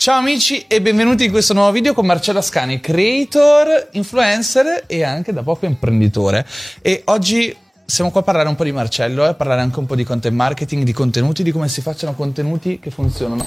Ciao amici e benvenuti in questo nuovo video con Marcello Ascani, creator, influencer e anche da poco imprenditore. E oggi siamo qua a parlare un po' di Marcello e a parlare anche un po' di content marketing, di contenuti, di come si facciano contenuti che funzionano.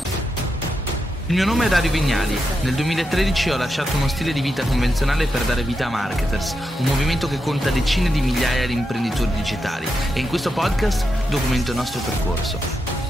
Il mio nome è Dario Vignali. Nel 2013 ho lasciato uno stile di vita convenzionale per dare vita a Marketers, un movimento che conta decine di migliaia di imprenditori digitali e in questo podcast documento il nostro percorso.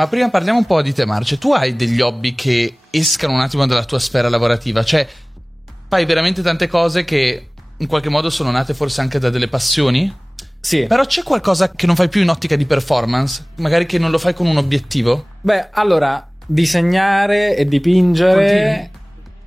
Ma prima parliamo un po' di te, Marce. Tu hai degli hobby che escano un attimo dalla tua sfera lavorativa? Cioè, fai veramente tante cose che in qualche modo sono nate forse anche da delle passioni? Sì. Però c'è qualcosa che non fai più in ottica di performance? Magari che non lo fai con un obiettivo? Beh, allora, disegnare e dipingere.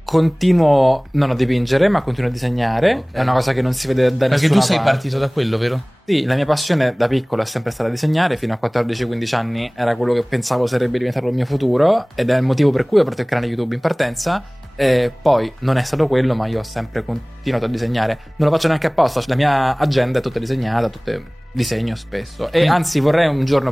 Continuo non a dipingere, ma continuo a disegnare. Ok. È una cosa che non si vede da Perché nessuna tu sei parte. partito da quello, vero? Sì, la mia passione da piccolo è sempre stata disegnare, fino a 14-15 anni era quello che pensavo sarebbe diventato il mio futuro ed è il motivo per cui ho aperto il canale YouTube in partenza. E poi non è stato quello, ma io ho sempre continuato a disegnare. Non lo faccio neanche apposta, la mia agenda è tutta disegnata, tutte disegno spesso. E anzi vorrei un giorno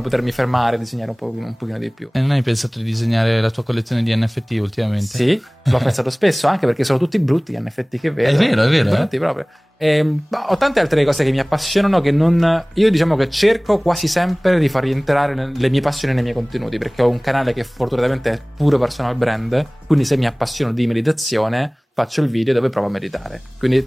potermi fermare e disegnare un, po', un pochino di più. E non hai pensato di disegnare la tua collezione di NFT ultimamente? Sì, l'ho pensato spesso, anche perché sono tutti brutti gli NFT che vedo. È vero, è vero, eh. Proprio. Ehm, ma ho tante altre cose che mi appassionano che non... Io diciamo che cerco quasi sempre di far rientrare le mie passioni nei miei contenuti, perché ho un canale che fortunatamente è puro personal brand, quindi se mi appassiono di meditazione faccio il video dove provo a meditare. Quindi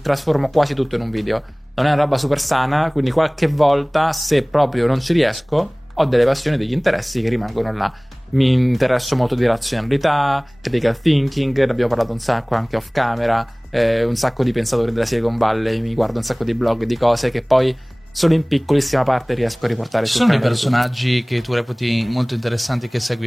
trasformo quasi tutto in un video. Non è una roba super sana, quindi qualche volta, se proprio non ci riesco, ho delle passioni, degli interessi che rimangono là. Mi interesso molto di razionalità, critical thinking, ne abbiamo parlato un sacco anche off camera, eh, un sacco di pensatori della Silicon Valley, mi guardo un sacco di blog, di cose che poi solo in piccolissima parte riesco a riportare Ci sono dei personaggi che tu reputi molto interessanti che segui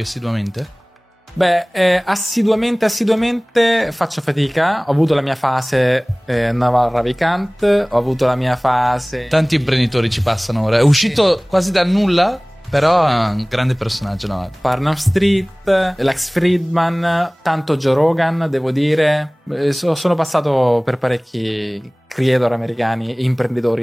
assiduamente? Beh, eh, assiduamente, assiduamente faccio fatica. Ho avuto la mia fase eh, Naval Ravikant, ho avuto la mia fase... Tanti imprenditori ci passano ora. È uscito quasi da nulla, però è un grande personaggio, no? Parnam Street, Lex Friedman, tanto Joe Rogan, devo dire. Eh, so- sono passato per parecchi creator americani, imprenditori,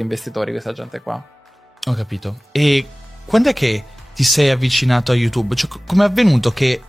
investitori, questa gente qua. Ho capito. E quando è che ti sei avvicinato a YouTube? Cioè, co- come è avvenuto che...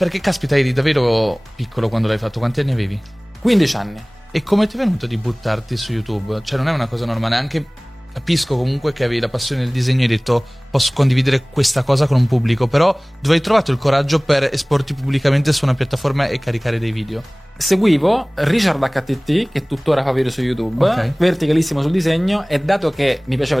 Perché caspita, eri davvero piccolo quando l'hai fatto. Quanti anni avevi? 15 anni. E come ti è venuto di buttarti su YouTube? Cioè, non è una cosa normale. Anche capisco comunque che avevi la passione del disegno e hai detto posso condividere questa cosa con un pubblico. Però dove hai trovato il coraggio per esporti pubblicamente su una piattaforma e caricare dei video? Seguivo Richard HTT, che tuttora fa video su YouTube, Ok. verticalissimo sul disegno, e dato che mi piaceva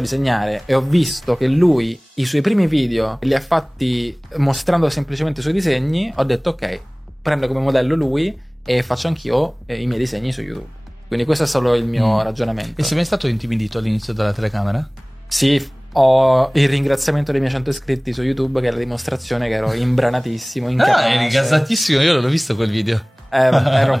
disegnare e ho visto che lui i suoi primi video li ha fatti mostrando semplicemente i suoi disegni, ho detto ok, prendo come modello lui e faccio anch'io eh, i miei disegni su YouTube. Quindi questo è solo il mio Mm. ragionamento. E sei mai stato intimidito all'inizio dalla telecamera? Sì, ho il ringraziamento dei miei 100 iscritti su YouTube, che è la dimostrazione che ero imbranatissimo, Ah, incapace. eri gasatissimo, io l'ho visto quel video. Eh, ero un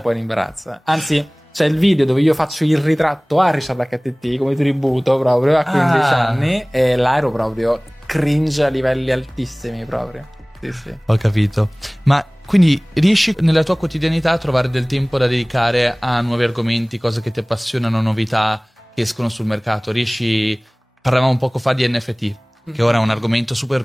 po' in imbarazzo. Anzi, c'è il video dove io faccio il ritratto a Richard HTT come tributo proprio a 15 Ah. anni e là ero proprio cringe a livelli altissimi proprio. Sì, sì. Ho capito. Ma quindi riesci nella tua quotidianità a trovare del tempo da dedicare a nuovi argomenti, cose che ti appassionano, novità che escono sul mercato? Riesci. Parlavamo un poco fa di NFT, che ora è un argomento super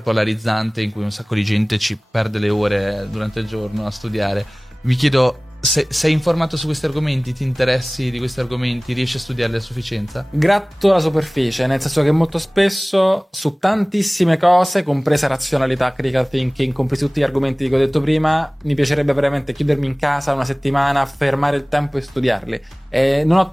polarizzante in cui un sacco di gente ci perde le ore durante il giorno a studiare. Mi chiedo. Se- sei informato su questi argomenti? Ti interessi di questi argomenti? Riesci a studiarli a sufficienza? Gratto alla superficie, nel senso che molto spesso su tantissime cose, compresa razionalità, critical thinking, compresi tutti gli argomenti che ho detto prima, mi piacerebbe veramente chiudermi in casa una settimana, fermare il tempo e studiarli. E non ho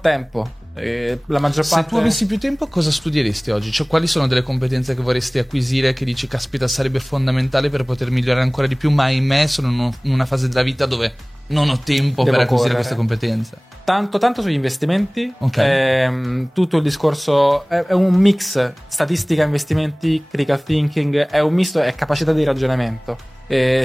tempo. E la maggior Se parte tu avessi più tempo, cosa studieresti oggi? Cioè, quali sono delle competenze che vorresti acquisire che dici, caspita, sarebbe fondamentale per poter migliorare ancora di più, ma ahimè sono in una fase della vita dove non ho tempo Devo per acquisire correre. queste competenze. Tanto, tanto sugli investimenti. Ok. Ehm, tutto il discorso è, è un mix statistica, investimenti, critical thinking. È un misto, è capacità di ragionamento. E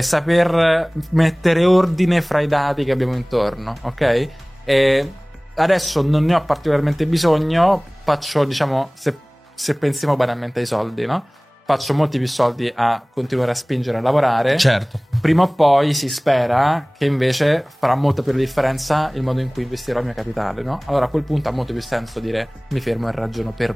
saper mettere ordine fra i dati che abbiamo intorno, ok? E adesso non ne ho particolarmente bisogno. Faccio, diciamo, se, se pensiamo banalmente ai soldi, no? Faccio molti più soldi a continuare a spingere a lavorare Certo. prima o poi si spera che invece farà molta più differenza il modo in cui investirò il mio capitale, no? Allora a quel punto ha molto più senso dire mi fermo e ragiono per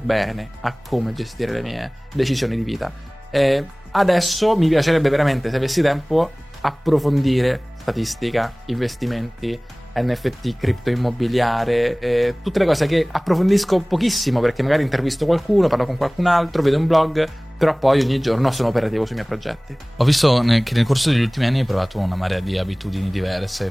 bene a come gestire le mie decisioni di vita. Eh, adesso mi piacerebbe veramente, se avessi tempo, approfondire statistica, investimenti, NFT, cripto immobiliare, eh, tutte le cose che approfondisco pochissimo perché magari intervisto qualcuno, parlo con qualcun altro, vedo un blog, però poi ogni giorno sono operativo sui miei progetti. Ho visto che nel corso degli ultimi anni hai provato una marea di abitudini diverse, hai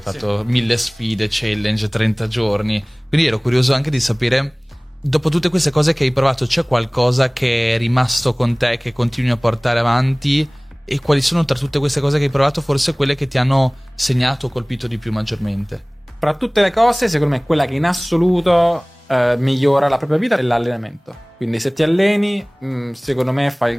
fatto sì. mille sfide, challenge, 30 giorni, quindi ero curioso anche di sapere dopo tutte queste cose che hai provato, c'è qualcosa che è rimasto con te, che continui a portare avanti? E quali sono tra tutte queste cose che hai provato, forse quelle che ti hanno segnato o colpito di più maggiormente? Fra tutte le cose, secondo me, quella che in assoluto eh, migliora la propria vita è l'allenamento. Quindi, se ti alleni, mh, mm, secondo me fai il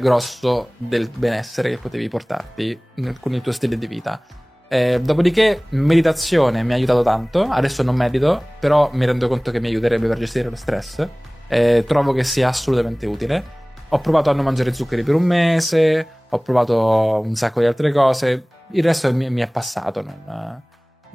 grosso del benessere che potevi portarti nel, con il tuo stile di vita. Eh, dopodiché, meditazione mi ha aiutato tanto. Adesso non medito, però mi rendo conto che mi aiuterebbe per gestire lo stress. Eh, trovo che sia assolutamente utile. Ho provato a non mangiare zuccheri per un mese, ho provato un sacco di altre cose. Il resto mi, mi è passato. Non,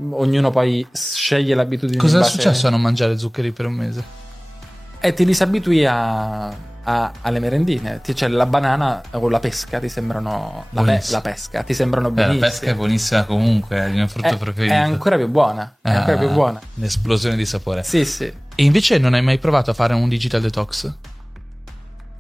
ognuno poi sceglie l'abitudine. Cosa è successo a non mangiare zuccheri per un mese? E ti disabitui a, a, alle merendine. Cioè la banana o la pesca ti sembrano. La, pe, la, pesca ti sembrano benissime. Eh, la pesca è buonissima comunque, è il mio frutto è, preferito. È ancora più buona. È ah, ancora più buona. Un'esplosione di sapore. Sì, sì. E invece non hai mai provato a fare un digital detox?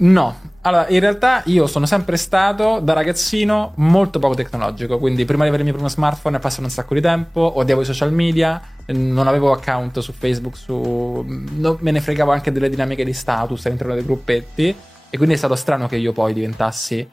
No, allora in realtà io sono sempre stato da ragazzino molto poco tecnologico, quindi prima di avere il mio primo smartphone è passato un sacco di tempo, odiavo i social media, non avevo account su Facebook, su... No, me ne fregavo anche delle dinamiche di status all'interno dei gruppetti e quindi è stato strano che io poi diventassi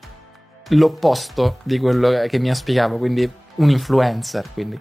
l'opposto di quello che mi auspicavo, quindi un influencer, quindi.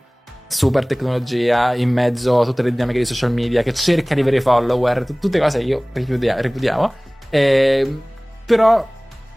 Super tecnologia in mezzo a tutte le dinamiche di social media che cerca di avere follower, tutte cose che io ripudiavo eh, però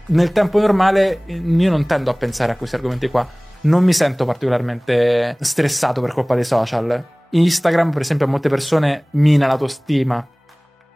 nel tempo normale io non tendo a pensare a questi argomenti qua. Non mi sento particolarmente stressato per colpa dei social. Instagram, per esempio, a molte persone mina l'autostima.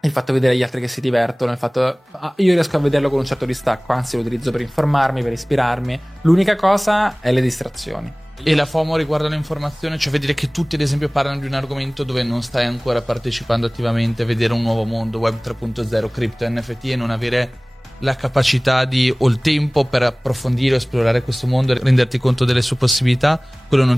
Il fatto di vedere gli altri che si divertono, il fatto. Ah, io riesco a vederlo con un certo distacco, anzi lo utilizzo per informarmi, per ispirarmi. L'unica cosa è le distrazioni. E la FOMO riguardo l'informazione, cioè vedere che tutti ad esempio parlano di un argomento dove non stai ancora partecipando attivamente, vedere un nuovo mondo, web 3.0, cripto, NFT e non avere la capacità di o il tempo per approfondire o esplorare questo mondo e renderti conto delle sue possibilità, quello non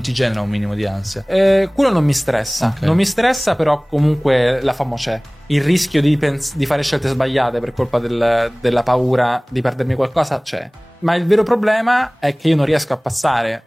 ti genera un minimo di ansia. Eh, quello non mi stressa. Okay. Non mi stressa, però comunque la FOMO c'è. Il rischio di, pens- di fare scelte sbagliate per colpa del, della paura di perdermi qualcosa c'è. Ma il vero problema è che io non riesco a passare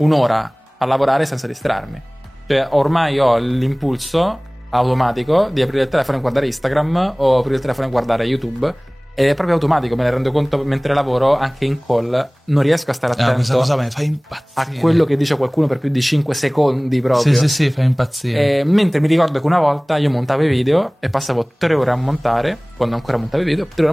un'ora a lavorare senza distrarmi. Cioè, ormai ho l'impulso automatico di aprire il telefono e guardare Instagram o aprire il telefono e guardare YouTube. Ed è proprio automatico, me ne rendo conto mentre lavoro, anche in call, non riesco a stare attento ah, questa cosa mi fa impazzire. a quello che dice qualcuno per più di 5 secondi proprio. Sì, sì, sì, fa impazzire. E, mentre mi ricordo che una volta io montavo i video e passavo 3 ore a montare, quando ancora montavo i video, 3 ore a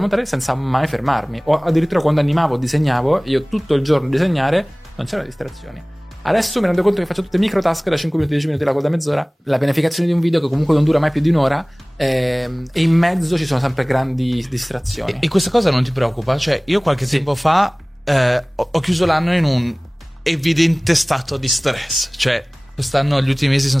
montare senza mai fermarmi. O addirittura quando animavo, disegnavo, io tutto il giorno disegnare, non c'erano distrazioni. Adesso mi rendo conto che faccio tutte micro task da 5 minuti, 10 minuti, la coda mezz'ora. La pianificazione di un video che comunque non dura mai più di un'ora. Ehm, e in mezzo ci sono sempre grandi distrazioni. E, e questa cosa non ti preoccupa? Cioè, io qualche sì. tempo fa eh, ho, ho chiuso l'anno in un evidente stato di stress. Cioè, quest'anno, gli ultimi mesi sono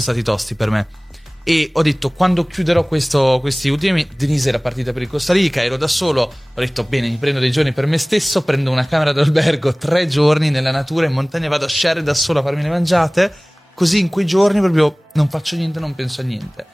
stati tosti per me e ho detto quando chiuderò questo, questi ultimi? Denise era partita per il Costa Rica ero da solo. Ho detto bene mi prendo dei giorni per me stesso prendo una camera d'albergo tre giorni nella natura in montagna vado a sciare da solo a farmi le mangiate. Così in quei giorni proprio non faccio niente non penso a niente.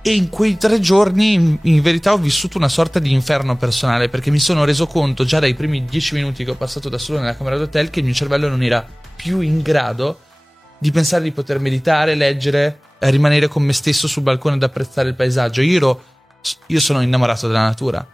E in quei tre giorni in, in verità ho vissuto una sorta di inferno personale perché mi sono reso conto già dai primi dieci minuti che ho passato da solo nella camera d'hotel che il mio cervello non era più in grado di pensare di poter meditare, leggere, eh, rimanere con me stesso sul balcone ad apprezzare il paesaggio. Io, ero, io sono innamorato della natura.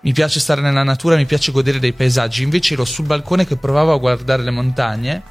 Mi piace stare nella natura, mi piace godere dei paesaggi. Invece ero sul balcone che provavo a guardare le montagne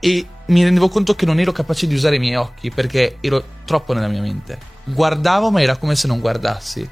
e mi rendevo conto che non ero capace di usare i miei occhi perché ero troppo nella mia mente. Guardavo, ma era come se non guardassi.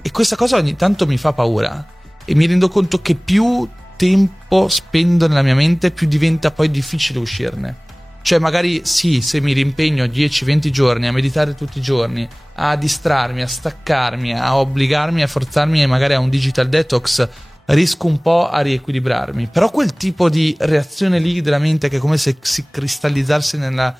E questa cosa ogni tanto mi fa paura. E mi rendo conto che più tempo spendo nella mia mente, più diventa poi difficile uscirne. Cioè, magari sì, se mi rimpegno 10-20 giorni a meditare tutti i giorni, a distrarmi, a staccarmi, a obbligarmi, a forzarmi magari a un digital detox, riesco un po' a riequilibrarmi. Però quel tipo di reazione lì della mente che è come se si cristallizzasse nella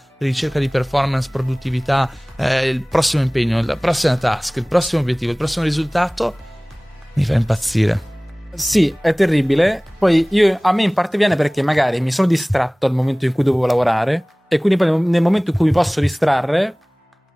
ricerca di performance, produttività, eh, il prossimo impegno, la prossima task, il prossimo obiettivo, il prossimo risultato, mi fa impazzire. Sì, è terribile. Poi io, a me in parte viene perché magari mi sono distratto al momento in cui dovevo lavorare e quindi poi nel momento in cui mi posso distrarre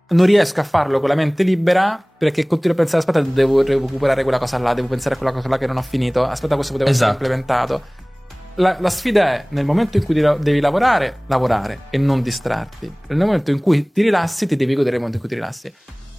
non riesco a farlo con la mente libera perché continuo a pensare aspetta devo recuperare quella cosa là, devo pensare a quella cosa là che non ho finito, aspetta questo poteva Esatto. essere implementato. La, la sfida è nel momento in cui devi- lavorare, lavorare e non distrarti. Nel momento in cui ti rilassi, ti devi godere il momento in cui ti rilassi.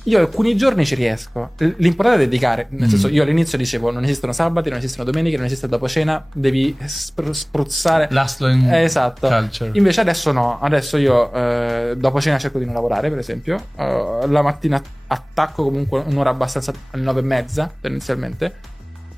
Io alcuni giorni ci riesco. L'importante è dedicare. Nel Mm. senso, io all'inizio dicevo: non esistono sabati, non esistono domeniche, non esiste dopo cena, devi spr- spruzzare. L'astro in Eh, esatto. culture. Invece adesso no, adesso io eh, dopo cena cerco di non lavorare, per esempio. Eh, la mattina attacco comunque un'ora abbastanza alle nove e mezza, tendenzialmente.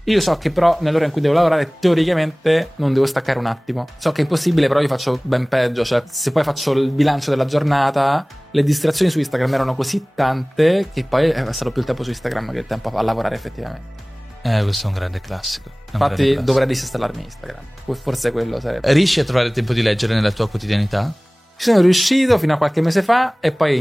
Io so che però nell'ora in cui devo lavorare, teoricamente non devo staccare un attimo. So che è impossibile, però io faccio ben peggio. Cioè, se poi faccio il bilancio della giornata, le distrazioni su Instagram erano così tante che poi è più il tempo su Instagram che il tempo a lavorare effettivamente. Eh, questo è un grande classico. Un grande Infatti classico. dovrei disinstallarmi Instagram. Forse quello sarebbe. Riesci a trovare tempo di leggere nella tua quotidianità? Ci sono riuscito fino a qualche mese fa e poi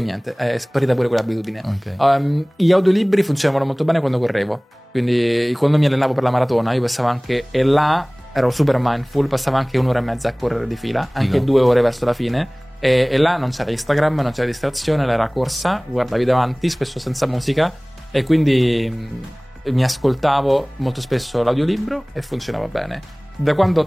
niente, è sparita pure quell'abitudine. Ok. Um, gli audiolibri funzionavano molto bene quando correvo. Quindi quando mi allenavo per la maratona, io passavo anche. E là ero super mindful, passavo anche un'ora e mezza a correre di fila, anche Figo. due ore verso la fine. E, e là non c'era Instagram, non c'era distrazione, era corsa, guardavi davanti, spesso senza musica. E quindi mh, mi ascoltavo molto spesso l'audiolibro e funzionava bene. Da quando ho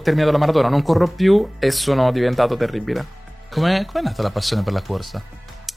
terminato la maratona non corro più e sono diventato terribile. Come è nata la passione per la corsa?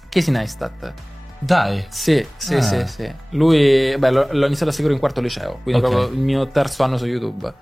Casey Neistat. Dai. Sì, sì, Ah. sì, sì. Lui, beh, l'ho, l'ho iniziato a seguire in quarto liceo, quindi Ok. proprio il mio terzo anno su YouTube.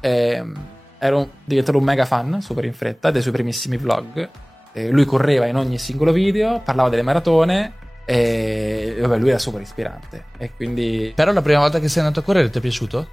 Ehm, ero un- diventato un mega fan, super in fretta, dei suoi primissimi vlog. E lui correva in ogni singolo video, parlava delle maratone e vabbè, lui era super ispirante. E quindi... Però la prima volta che sei andato a correre ti è piaciuto?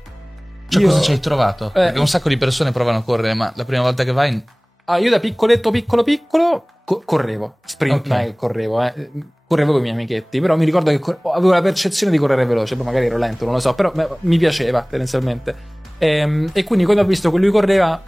Cioè, Io- cosa ci hai trovato? Perché un sacco di persone provano a correre, ma la prima volta che vai. Ah, io da piccoletto, piccolo, piccolo, co- correvo. Sprint, Ok. non è che correvo, eh. Correvo con i miei amichetti, però mi ricordo che cor- avevo la percezione di correre veloce, poi magari ero lento, non lo so, però beh, mi piaceva tendenzialmente. Ehm, E, quindi quando ho visto che lui correva,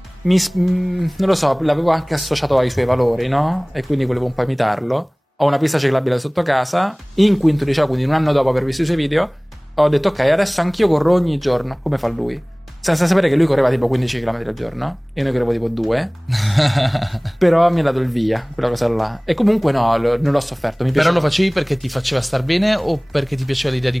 mi mm, non lo so, l'avevo anche associato ai suoi valori, no? E quindi volevo un po' imitarlo. Ho una pista ciclabile sotto casa, in quinto liceo, quindi un anno dopo aver visto i suoi video, ho detto ok, adesso anch'io corro ogni giorno, come fa lui. Senza sapere che lui correva tipo 15 km al giorno, io ne correvo tipo 2. Però mi ha dato il via, quella cosa là. E comunque no, lo- non l'ho sofferto. Però lo facevi perché ti faceva star bene o perché ti piaceva l'idea di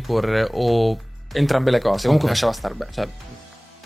correre? O entrambe le cose. Comunque Ok. faceva star bene. Cioè,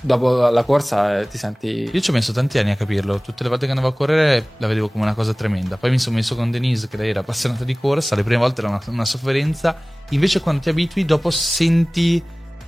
dopo la corsa eh, ti senti. Io ci ho messo tanti anni a capirlo. Tutte le volte che andavo a correre la vedevo come una cosa tremenda. Poi mi sono messo con Denise, che lei era appassionata di corsa. Le prime volte era una, una sofferenza. Invece, quando ti abitui, dopo senti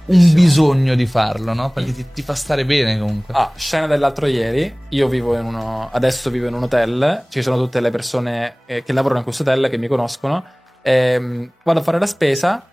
un bisogno di farlo, no? Perché ti, ti fa stare bene comunque. Ah, scena dell'altro ieri. Io vivo in uno. Adesso vivo in un hotel. Ci sono tutte le persone eh, che lavorano in questo hotel che mi conoscono. Ehm, vado a fare la spesa.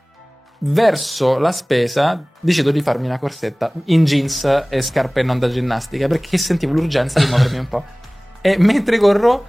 Verso la spesa decido di farmi una corsetta in jeans e scarpe non da ginnastica perché sentivo l'urgenza di muovermi un po'. E mentre corro,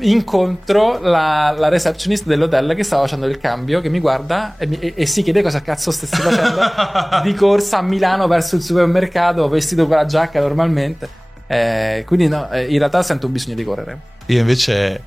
incontro la, la receptionist dell'hotel che stava facendo il cambio, che mi guarda e, mi- e- e si chiede cosa cazzo stessi facendo di corsa a Milano verso il supermercato, vestito con la giacca normalmente. Eh, quindi no, eh, in realtà sento un bisogno di correre. Io invece,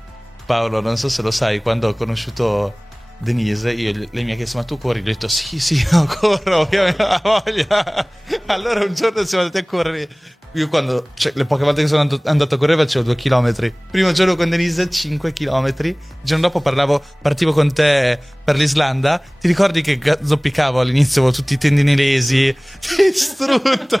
Paolo, non so se lo sai, quando ho conosciuto Denise, io, lei mi ha chiesto: Ma tu corri? Gli ho detto: Sì, sì, no, corro, ovviamente ho voglia. Allora un giorno siamo andati a correre. Io quando, cioè, le poche volte che sono andato, andato a correre facevo due chilometri. Primo giorno con Denise 5 chilometri. Il giorno dopo parlavo, partivo con te per l'Islanda. Ti ricordi che zoppicavo all'inizio avevo tutti i tendini lesi? Distrutto!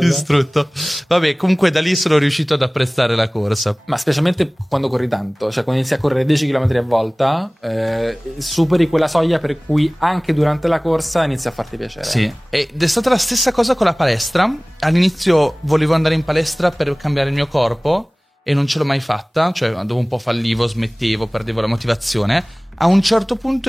Distrutto. Vabbè, comunque da lì sono riuscito ad apprezzare la corsa. Ma specialmente quando corri tanto, cioè quando inizi a correre 10 km a volta, eh, superi quella soglia per cui anche durante la corsa inizia a farti piacere. Sì, ed è stata la stessa cosa con la palestra. All'inizio volevo andare in palestra per cambiare il mio corpo e non ce l'ho mai fatta, cioè dopo un po' fallivo, smettevo, perdevo la motivazione. A un certo punto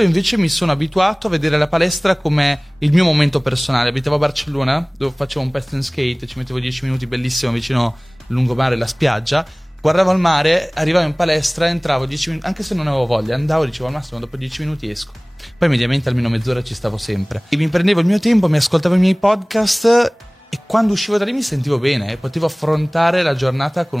invece mi sono abituato a vedere la palestra come il mio momento personale. Abitavo a Barcellona, dove facevo un pest and skate, ci mettevo 10 minuti bellissimo vicino lungomare, la spiaggia. Guardavo il mare, arrivavo in palestra, entravo 10 minuti, anche se non avevo voglia, andavo, dicevo al massimo dopo 10 minuti esco. Poi mediamente almeno mezz'ora ci stavo sempre. E mi prendevo il mio tempo, mi ascoltavo i miei podcast e quando uscivo da lì mi sentivo bene e potevo affrontare la giornata con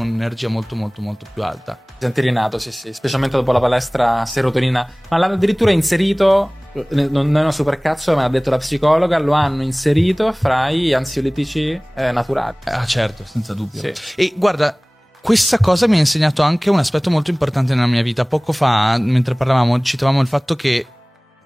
un'energia molto molto molto più alta. Ti senti rinato, sì, sì, specialmente dopo la palestra serotonina. Ma l'hanno addirittura inserito non non è una supercazzo, ma ha detto la psicologa, lo hanno inserito fra gli ansiolitici eh, naturali. Ah, certo, senza dubbio. Sì. E guarda, questa cosa mi ha insegnato anche un aspetto molto importante nella mia vita. Poco fa, mentre parlavamo, citavamo il fatto che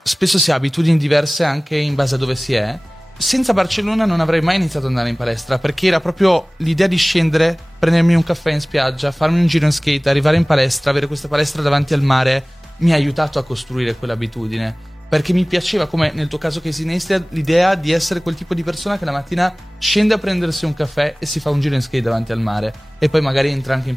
spesso si ha abitudini diverse anche in base a dove si è. Senza Barcellona non avrei mai iniziato ad andare in palestra perché era proprio l'idea di scendere, prendermi un caffè in spiaggia, farmi un giro in skate, arrivare in palestra, avere questa palestra davanti al mare mi ha aiutato a costruire quell'abitudine. Perché mi piaceva, come nel tuo caso Casey Neistat, l'idea di essere quel tipo di persona che la mattina scende a prendersi un caffè e si fa un giro in skate davanti al mare. E poi magari entra anche in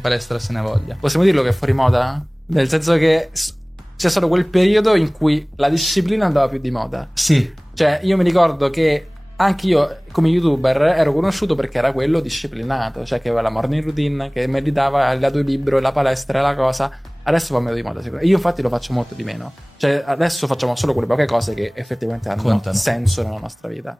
palestra se ne ha voglia. Possiamo dirlo che è fuori moda? Nel senso che c'è stato quel periodo in cui la disciplina andava più di moda. Sì, Cioè, io mi ricordo che anche io, come youtuber, ero conosciuto perché era quello disciplinato, cioè che aveva la morning routine, che meditava il lato libro, la palestra la cosa. Adesso va meno di moda, sicuramente. Io, infatti, lo faccio molto di meno. Cioè, adesso facciamo solo quelle poche cose che effettivamente hanno Contano. senso nella nostra vita.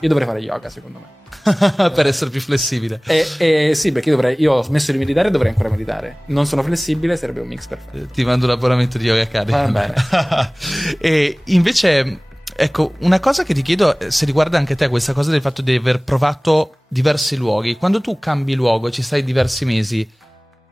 Io dovrei fare yoga, secondo me. per essere più flessibile. E, e sì, perché io, dovrei, io ho smesso di meditare e dovrei ancora meditare. Non sono flessibile, sarebbe un mix perfetto. Ti mando l'abbonamento di Yoga Academy. Va bene. e invece, ecco, una cosa che ti chiedo se riguarda anche te, questa cosa del fatto di aver provato diversi luoghi. Quando tu cambi luogo e ci stai diversi mesi,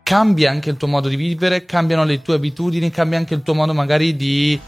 cambia anche il tuo modo di vivere, cambiano le tue abitudini, cambia anche il tuo modo magari di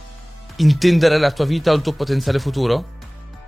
intendere la tua vita o il tuo potenziale futuro?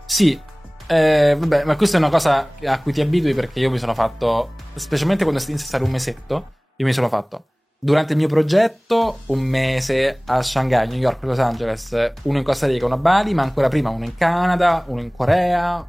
Sì, eh, vabbè, ma questa è una cosa a cui ti abitui perché io mi sono fatto, specialmente quando inizia a stare un mesetto, io mi sono fatto durante il mio progetto un mese a Shanghai, New York, Los Angeles, uno in Costa Rica, uno a Bali, ma ancora prima uno in Canada, uno in Corea,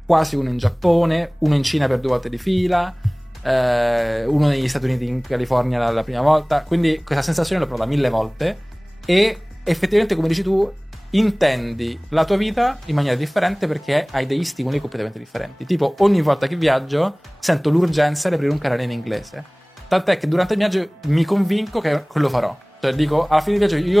quasi uno in Giappone, uno in Cina per due volte di fila, eh, uno negli Stati Uniti in California la, la prima volta. Quindi questa sensazione l'ho provata mille volte e effettivamente, come dici tu, intendi la tua vita in maniera differente perché hai degli stimoli completamente differenti. Tipo, ogni volta che viaggio sento l'urgenza di aprire un canale in inglese. Tant'è che durante il viaggio mi convinco che quello farò. Cioè, dico, alla fine del viaggio io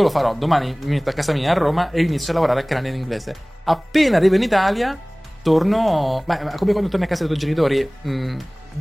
lo farò. Domani mi metto a casa mia a Roma e inizio a lavorare al canale in inglese. Appena arrivo in Italia, torno. Ma, ma come quando torni a casa dei tuoi genitori, mh,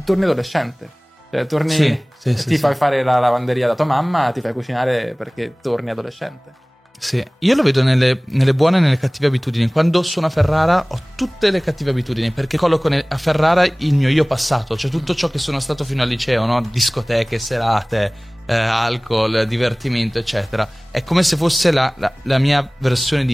torni adolescente. Cioè, torni. Sì, sì, ti sì. fai fare la lavanderia da tua mamma, ti fai cucinare perché torni adolescente. Sì, io lo vedo nelle, nelle buone e nelle cattive abitudini. Quando sono a Ferrara ho tutte le cattive abitudini perché colloco a Ferrara il mio io passato, cioè tutto ciò che sono stato fino al liceo, no? discoteche, serate, eh, alcol, divertimento, eccetera. È come se fosse la, la- la mia versione di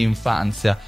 infanzia.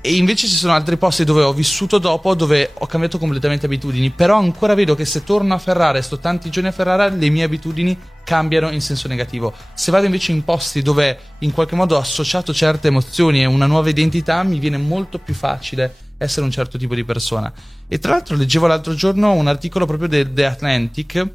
E invece ci sono altri posti dove ho vissuto dopo, dove ho cambiato completamente abitudini, però ancora vedo che se torno a Ferrara e sto tanti giorni a Ferrara, le mie abitudini cambiano in senso negativo. Se vado invece in posti dove in qualche modo ho associato certe emozioni e una nuova identità, mi viene molto più facile essere un certo tipo di persona. E tra l'altro leggevo l'altro giorno un articolo proprio del The Atlantic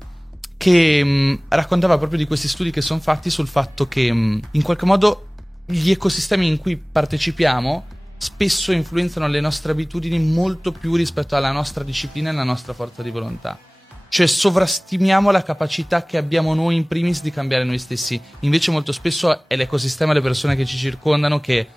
che mh, raccontava proprio di questi studi che sono fatti sul fatto che mh, in qualche modo gli ecosistemi in cui partecipiamo spesso influenzano le nostre abitudini molto più rispetto alla nostra disciplina e alla nostra forza di volontà. Cioè sovrastimiamo la capacità che abbiamo noi in primis di cambiare noi stessi. Invece molto spesso è l'ecosistema le persone che ci circondano che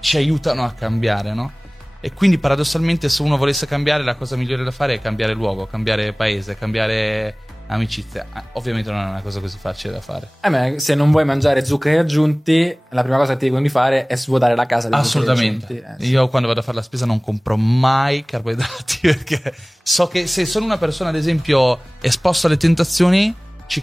ci aiutano a cambiare, no? E quindi paradossalmente se uno volesse cambiare la cosa migliore da fare è cambiare luogo, cambiare paese, cambiare amicizia. Ah, Ovviamente non è una cosa così facile da fare. Eh, ma se non vuoi mangiare zuccheri aggiunti, la prima cosa che ti dicono di fare è svuotare la casa Assolutamente. Eh, sì. Io quando vado a fare la spesa non compro mai carboidrati perché so che se sono una persona, ad esempio, esposta alle tentazioni, ci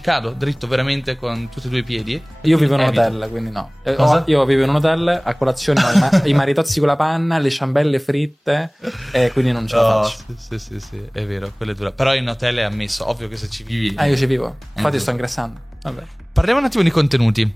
cado dritto veramente con tutti e due i piedi. Io vivo in un Evito. hotel, quindi no. Eh, Cosa? io vivo in un hotel, a colazione ho i, ma- i maritozzi con la panna, le ciambelle fritte, e quindi non ce la Oh, faccio. sì, sì, sì, sì, è vero, quello è dura. Però in hotel è ammesso, ovvio che se ci vivi. Ah, io ci vivo. Infatti sto ingrassando. Vabbè. Parliamo un attimo di contenuti.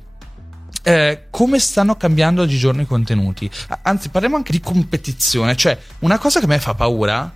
Eh, come stanno cambiando oggigiorno i contenuti? Anzi, parliamo anche di competizione. Cioè, una cosa che a me fa paura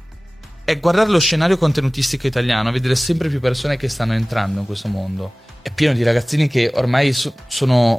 è guardare lo scenario contenutistico italiano, vedere sempre più persone che stanno entrando in questo mondo. È pieno di ragazzini che ormai so- sono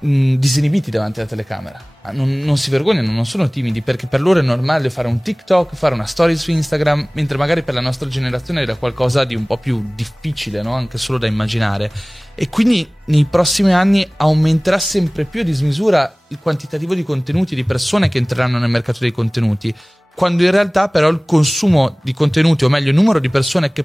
mh, disinibiti davanti alla telecamera. Non, non si vergognano, non sono timidi, perché per loro è normale fare un TikTok, fare una story su Instagram, mentre magari per la nostra generazione era qualcosa di un po' più difficile, no? anche solo da immaginare. E quindi nei prossimi anni aumenterà sempre più a dismisura il quantitativo di contenuti, di persone che entreranno nel mercato dei contenuti, quando in realtà però il consumo di contenuti, o meglio il numero di persone che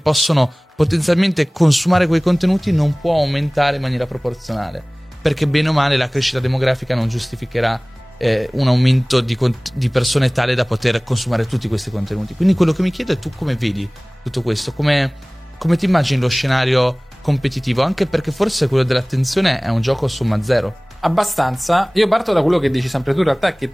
possono potenzialmente consumare quei contenuti non può aumentare in maniera proporzionale, perché bene o male la crescita demografica non giustificherà eh, un aumento di, di, persone tale da poter consumare tutti questi contenuti. Quindi quello che mi chiedo è tu come vedi tutto questo, come, come ti immagini lo scenario competitivo, anche perché forse quello dell'attenzione è un gioco a somma zero. Abbastanza. Io parto da quello che dici sempre tu, in realtà è che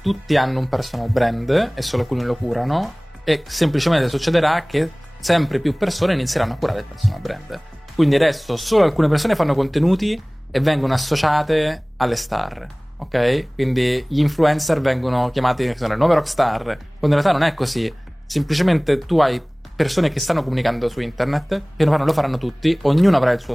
tutti hanno un personal brand e solo alcuni lo curano e semplicemente succederà che sempre più persone inizieranno a curare il personal brand. Quindi adesso solo alcune persone fanno contenuti e vengono associate alle star. Ok? Quindi gli influencer vengono chiamati sono le nuove rockstar, quando in realtà non è così. Semplicemente tu hai persone che stanno comunicando su internet, piano piano lo faranno tutti, ognuno avrà il suo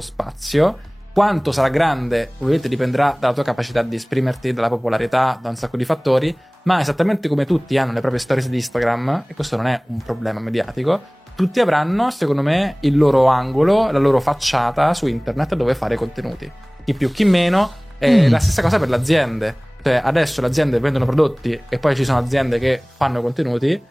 spazio. Quanto sarà grande, ovviamente dipenderà dalla tua capacità di esprimerti, dalla popolarità, da un sacco di fattori, ma esattamente come tutti hanno le proprie stories di Instagram, e questo non è un problema mediatico, tutti avranno, secondo me, il loro angolo, la loro facciata su internet dove fare contenuti. Chi più, chi meno. È mm. la stessa cosa per le aziende. Cioè, adesso le aziende vendono prodotti e poi ci sono aziende che fanno contenuti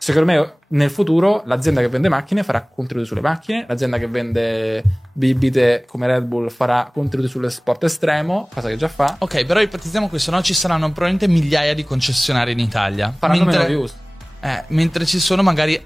Secondo me nel futuro l'azienda che vende macchine farà contenuti sulle macchine, l'azienda che vende bibite come Red Bull farà contenuti sullo sport estremo, cosa che già fa. Ok, però ipotizziamo questo, no? Ci saranno probabilmente migliaia di concessionari in Italia. Faranno mentre, meno views. Eh, mentre ci sono magari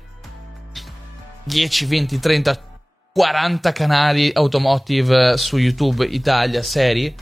10, 20, 30, 40 canali automotive su YouTube Italia, seri.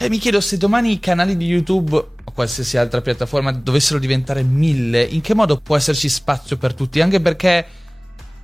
E mi chiedo se domani i canali di YouTube qualsiasi altra piattaforma dovessero diventare mille, in che modo può esserci spazio per tutti? Anche perché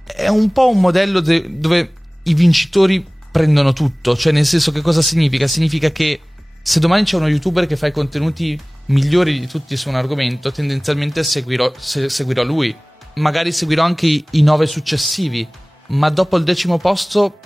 è un po' un modello de- dove i vincitori prendono tutto, cioè nel senso che cosa significa? Significa che se domani c'è uno youtuber che fa i contenuti migliori di tutti su un argomento, tendenzialmente seguirò, se- seguirò lui. Magari seguirò anche i-, i nove successivi, ma dopo il decimo posto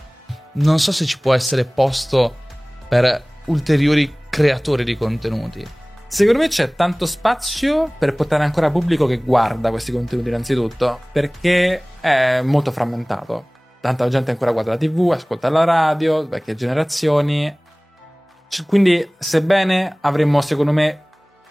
non so se ci può essere posto per ulteriori creatori di contenuti. Secondo me c'è tanto spazio per portare ancora pubblico che guarda questi contenuti innanzitutto, perché è molto frammentato. Tanta gente ancora guarda la TV, ascolta la radio, vecchie generazioni. Quindi, sebbene avremmo, secondo me,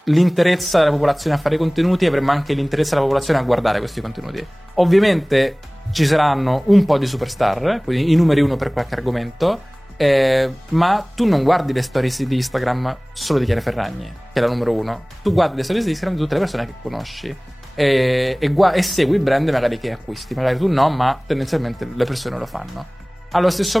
l'interesse della popolazione a fare i contenuti, avremmo anche l'interesse della popolazione a guardare questi contenuti. Ovviamente ci saranno un po' di superstar, quindi i numeri uno per qualche argomento, eh, ma tu non guardi le stories di Instagram solo di Chiara Ferragni, che è la numero uno. Tu guardi le stories di Instagram di tutte le persone che conosci. E, e, gu- e segui il brand magari che acquisti. Magari tu no, ma tendenzialmente le persone lo fanno. Allo stesso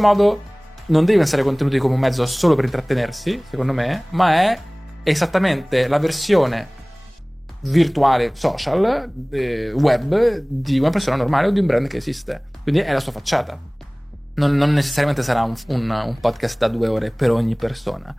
modo, non devi pensare ai contenuti come un mezzo solo per intrattenersi, secondo me, ma è esattamente la versione virtuale social, eh, web, di una persona normale o di un brand che esiste. Quindi è la sua facciata non, non necessariamente sarà un, un, un, podcast da due ore per ogni persona.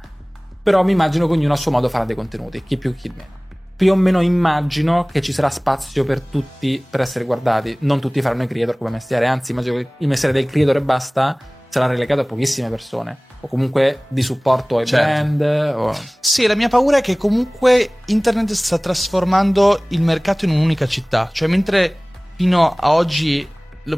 Però mi immagino che ognuno a suo modo farà dei contenuti, chi più chi meno. Più o meno immagino che ci sarà spazio per tutti per essere guardati. Non tutti faranno i creator come mestiere, anzi immagino che il mestiere del creator e basta sarà relegato a pochissime persone. O comunque di supporto ai certo. brand. O... Sì, la mia paura è che comunque internet sta trasformando il mercato in un'unica città. Cioè, mentre fino a oggi lo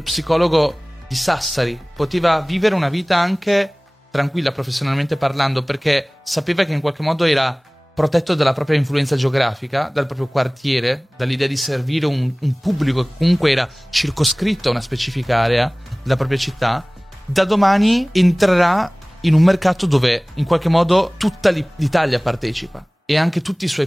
psicologo di Sassari. Poteva vivere una vita anche tranquilla professionalmente parlando perché sapeva che in qualche modo era protetto dalla propria influenza geografica, dal proprio quartiere, dall'idea di servire un, un pubblico che comunque era circoscritto a una specifica area della propria città, da domani entrerà in un mercato dove in qualche modo tutta l'Italia partecipa e anche tutti i suoi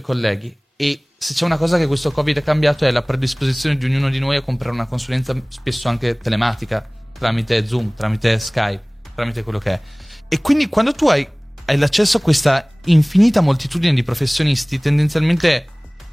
colleghi. E se c'è una cosa che questo Covid ha cambiato è la predisposizione di ognuno di noi a comprare una consulenza spesso anche telematica tramite Zoom, tramite Skype, tramite quello che è. E quindi quando tu hai, hai l'accesso a questa infinita moltitudine di professionisti, tendenzialmente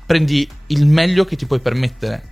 prendi il meglio che ti puoi permettere.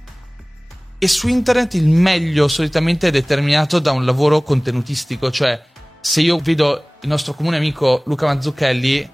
E su internet il meglio solitamente è determinato da un lavoro contenutistico, cioè se io vedo il nostro comune amico Luca Mazzucchelli,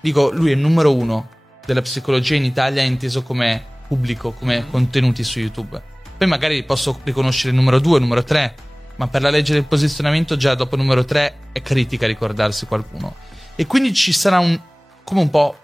dico lui è il numero uno della psicologia in Italia inteso come pubblico, come contenuti su YouTube. Poi magari posso riconoscere il numero due, il numero tre, ma per la legge del posizionamento già dopo numero 3 è critica ricordarsi qualcuno. E quindi ci sarà un, come un po'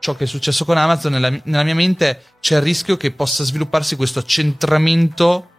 ciò che è successo con Amazon, nella, nella mia mente c'è il rischio che possa svilupparsi questo accentramento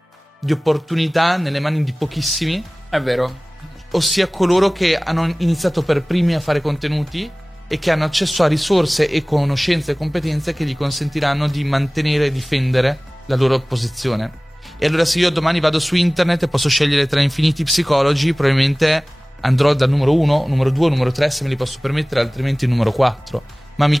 di opportunità nelle mani di pochissimi. È vero. Ossia coloro che hanno iniziato per primi a fare contenuti e che hanno accesso a risorse e conoscenze e competenze che gli consentiranno di mantenere e difendere la loro posizione. E allora se io domani vado su internet e posso scegliere tra infiniti psicologi, probabilmente andrò dal numero 1, numero 2, numero 3 se me li posso permettere, altrimenti il numero 4. ma mi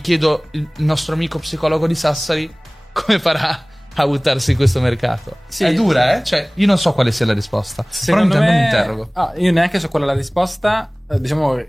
chiedo il nostro amico psicologo di Sassari come farà a buttarsi in questo mercato. Sì. È dura, eh? Cioè, io non so quale sia la risposta. Secondo però me... mi interrogo. Ah, io neanche so qual è la risposta. Eh, diciamo,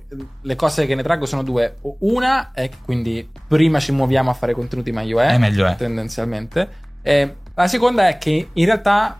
le cose che ne traggo sono due. Una è che quindi prima ci muoviamo a fare contenuti meglio è. È meglio è. Tendenzialmente. E la seconda è che in realtà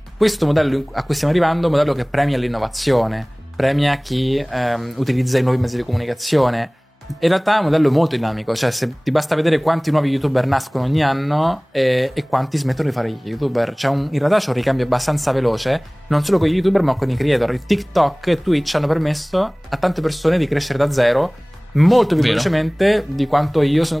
questo modello a cui stiamo arrivando è un modello che premia l'innovazione, premia chi ehm, utilizza i nuovi mezzi di comunicazione. In realtà è un modello molto dinamico, cioè ti basta vedere quanti nuovi youtuber nascono ogni anno e, e quanti smettono di fare gli youtuber. C'è un, in realtà c'è un ricambio abbastanza veloce, non solo con gli youtuber ma con i creator. Il TikTok e Twitch hanno permesso a tante persone di crescere da zero molto più Vero. velocemente di quanto io sono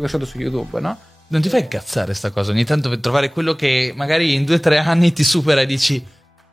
cresciuto su YouTube, no? Non ti fai incazzare sta cosa? Ogni tanto per trovare quello che magari in due o tre anni ti supera e dici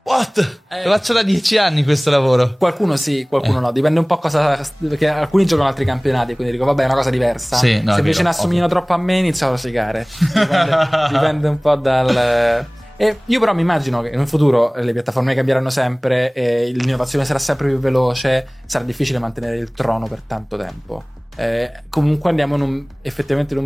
What? Eh. Lo faccio da dieci anni questo lavoro. Qualcuno sì, qualcuno Eh. no, dipende un po' cosa. Perché alcuni giocano altri campionati, quindi dico, vabbè, è una cosa diversa. Sì, no, Se invece ne assomigliano troppo a me, inizio a rosicare. Dipende, dipende un po' dal. E io però mi immagino che in un futuro le piattaforme cambieranno sempre e l'innovazione sarà sempre più veloce, sarà difficile mantenere il trono per tanto tempo. Eh, comunque andiamo in un- effettivamente in un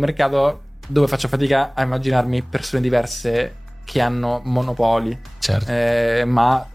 mercato dove faccio fatica a immaginarmi persone diverse che hanno monopoli Certo. eh, ma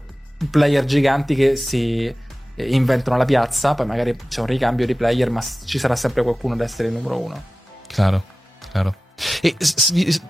player giganti che si eh, inventano la piazza, poi magari c'è un ricambio di player, ma ci sarà sempre qualcuno ad essere il numero uno. Chiaro, chiaro. E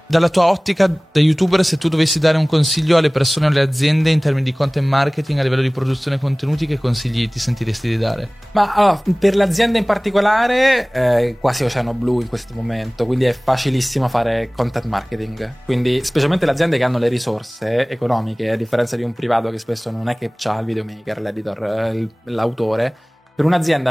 dalla tua ottica da youtuber, se tu dovessi dare un consiglio alle persone o alle aziende in termini di content marketing a livello di produzione contenuti, che consigli ti sentiresti di dare? Ma allora, per l'azienda in particolare, eh, quasi oceano blu in questo momento, quindi è facilissimo fare content marketing. Quindi, specialmente le aziende che hanno le risorse economiche, a differenza di un privato che spesso non è che ha il videomaker, l'editor, eh, l'autore, per un'azienda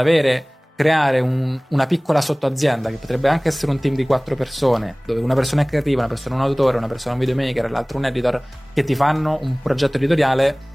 avere creare un- una piccola sottoazienda che potrebbe anche essere un team di quattro persone, dove una persona è creativa, una persona è un autore, una persona è un videomaker l'altro un editor, che ti fanno un progetto editoriale,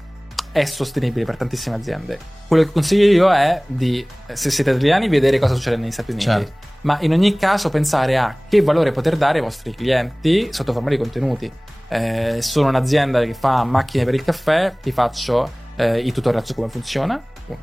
è sostenibile per tantissime aziende. Quello che consiglio io è di, se siete italiani, vedere cosa succede negli Stati Uniti. Certo. Ma in ogni caso pensare a che valore poter dare ai vostri clienti sotto forma di contenuti. Eh, sono un'azienda che fa macchine per il caffè, ti faccio eh, i tutorial su come funziona, un-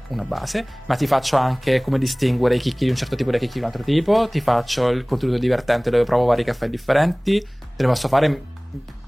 una base, ma ti faccio anche come distinguere i chicchi di un certo tipo dai chicchi di un altro tipo, ti faccio il contenuto divertente dove provo vari caffè differenti, te ne posso fare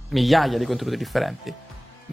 migliaia di contenuti differenti.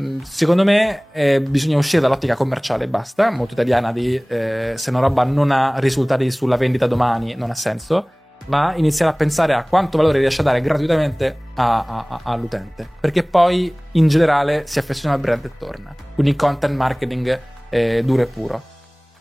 Mm, Secondo me eh, bisogna uscire dall'ottica commerciale e basta, molto italiana di eh, se una roba non ha risultati sulla vendita domani non ha senso, ma iniziare a pensare a quanto valore riesce a dare gratuitamente a- a- a- all'utente, perché poi in generale si affeziona al brand e torna. Quindi content marketing eh, duro e puro.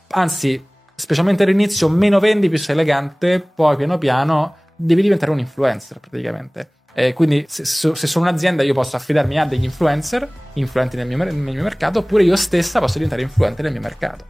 Anzi, specialmente all'inizio, meno vendi, più sei elegante, poi piano piano devi diventare un influencer praticamente. Eh, quindi se, se sono un'azienda io posso affidarmi a degli influencer, influenti nel mio, nel mio mercato, oppure io stessa posso diventare influente nel mio mercato.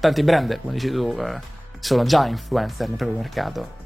Tanti brand, come dici tu, eh, sono già influencer nel proprio mercato.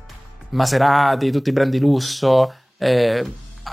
Maserati, tutti i brand di lusso, eh,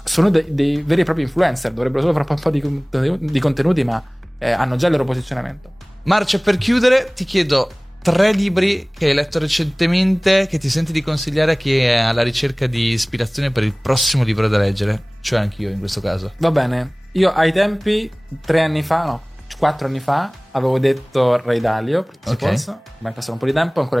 sono dei, dei veri e propri influencer, dovrebbero solo fare un po' di, di contenuti, ma eh, hanno già il loro posizionamento. Marcia, per chiudere, ti chiedo tre libri che hai letto recentemente che ti senti di consigliare a chi è alla ricerca di ispirazione per il prossimo libro da leggere, cioè anch'io in questo caso. Va bene, io ai tempi, tre anni fa, no, quattro anni fa, avevo detto Ray Dalio, Ok. Principles, ormai è passato un po' di tempo, ancora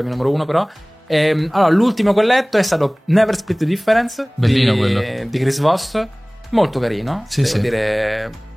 il mio numero uno però. Ehm, allora, l'ultimo che ho letto è stato Never Split the Difference Bellino di, quello. di Chris Voss, molto carino, Sì, devo sì. dire...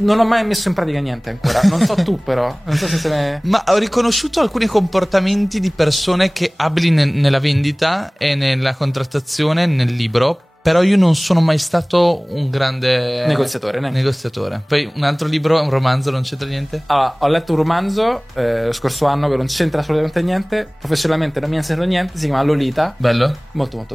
Non ho mai messo in pratica niente ancora, non so tu però, non so se se ne... Ma ho riconosciuto alcuni comportamenti di persone che abili ne- nella vendita e nella contrattazione nel libro, però io non sono mai stato un grande Negoziatore, ne? negoziatore. Poi un altro libro, un romanzo, non c'entra niente? Allora, ho letto un romanzo eh, lo scorso anno che non c'entra assolutamente niente, professionalmente non mi ha insegnato niente, si chiama Lolita, Bello? Molto molto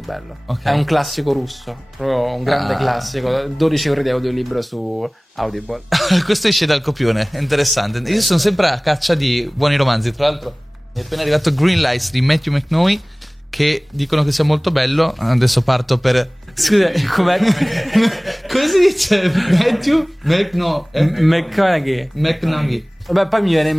bello. Ok. È un classico russo, proprio un grande Ah. classico. 12 ore di audiolibro su Audible. Questo esce dal copione, è interessante. Io sono sempre a caccia di buoni romanzi. Tra l'altro, mi è appena arrivato Green Lights di Matthew McNoy, che dicono che sia molto bello. Adesso parto per. Scusa, com'è? Come si dice? Matthew McNoy. eh? McConaughey. McNoy. Vabbè, poi mi viene in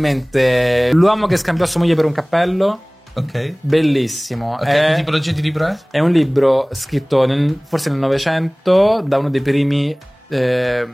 mente l'uomo che scambiò sua moglie per un cappello. Ok. Bellissimo. Ok, è, che tipologia di libro è? è un libro scritto nel- forse nel Novecento da uno dei primi eh,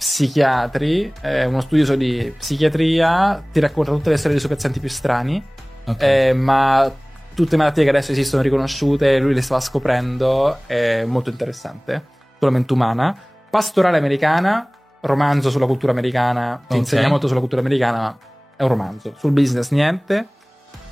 psichiatri. È uno studioso di psichiatria. Ti racconta tutte le storie dei suoi pazienti più strani. Ok. Eh, ma tutte le malattie che adesso esistono riconosciute, lui le stava scoprendo, è molto interessante, sulla mente umana. Pastorale americana, romanzo sulla cultura americana, ti Ok. insegna molto sulla cultura americana, ma è un romanzo. Sul business niente.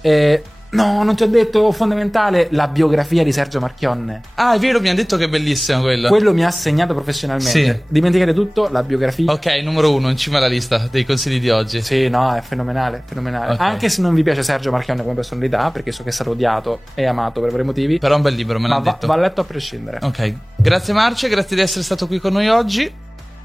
E, no, non ti ho detto fondamentale la biografia di Sergio Marchionne. Ah, è vero, mi hanno detto che è bellissimo quello. Quello mi ha segnato professionalmente. Sì. Dimenticare tutto, la biografia. Ok, numero uno, in cima alla lista dei consigli di oggi. Sì, no, è fenomenale, fenomenale. Ok. Anche se non vi piace Sergio Marchionne come personalità, perché so che sarà odiato e amato per vari motivi, Però è un bel libro, me ma l'hanno va, detto. va letto a prescindere. Ok, grazie Marce, grazie di essere stato qui con noi oggi.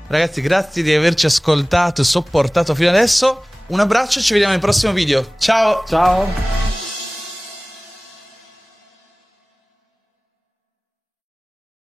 Ragazzi, grazie di averci ascoltato e sopportato fino adesso. Un abbraccio, ci vediamo nel prossimo video. Ciao! Ciao!